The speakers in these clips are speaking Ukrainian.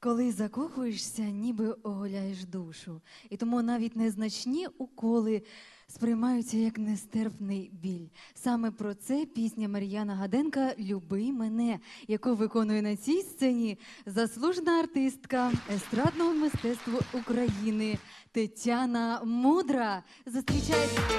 Коли закохуєшся, ніби оголяєш душу, і тому навіть незначні уколи сприймаються як нестерпний біль. Саме про це пісня Мар'яна Гаденка Люби мене, яку виконує на цій сцені заслужена артистка естрадного мистецтва України Тетяна Мудра. Зустрічайте.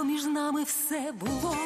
А поміж нами все було,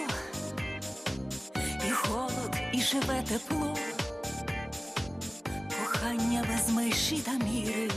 і холод, і живе тепло, кохання без межі та міри,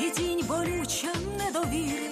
і тінь болюча недовіри,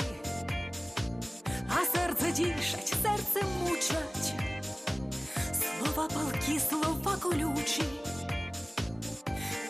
а серце тішать, серце мучать, слова палкі, слова колючі,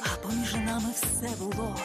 а поміж нами все було,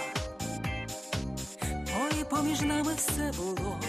ой, поміж нами все було.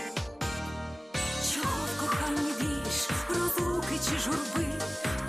Розлуки чи журби,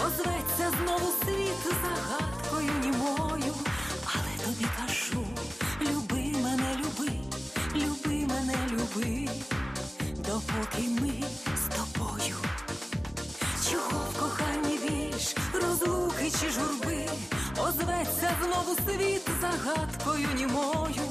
озветься знову світ загадкою німою, але тобі кажу, люби мене, люби, люби мене, люби, допоки ми з тобою. Чого в коханні більш розлуки чи журби, озветься знову світ загадкою німою,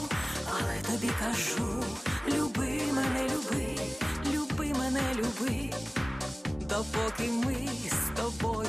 ми з тобою.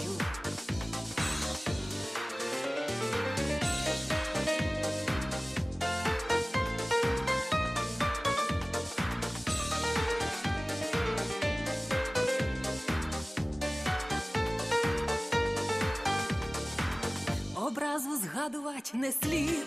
Образу згадувати не слід,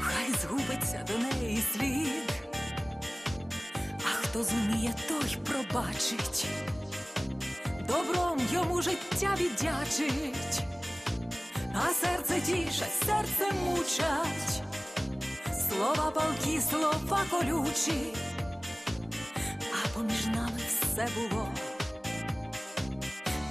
хай згубиться до неї слід, а хто зуміє, той пробачить, добром йому життя віддячить, а серце тішать, серце мучать, слова палкі, слова колючі, а поміж нами все було.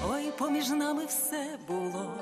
Ой, поміж нами все було.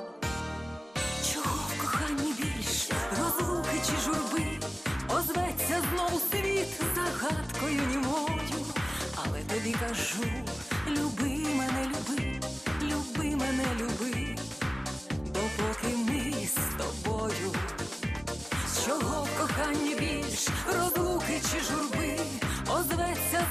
Чого в коханні більш розлуки чи журби, озветься знову світ загадкою німою, але тобі кажу,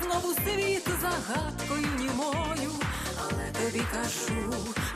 знову світ загадкою німою, але тобі кажу,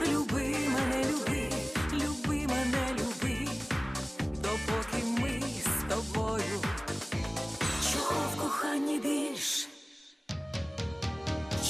люби мене, люби, люби мене, люби, допоки ми з тобою. Чого в коханні більш?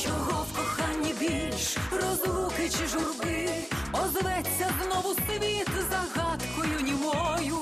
Чого в коханні більш? Розлуки чи журби, озветься знову світ загадкою німою,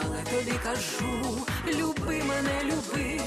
але тобі кажу, люби мене, люби,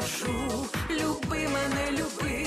кажу, люби мене, люби,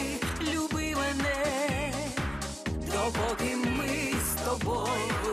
люби мене, допоки ми з тобою.